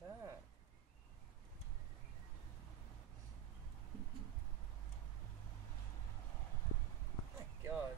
that. God.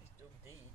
He's done deep.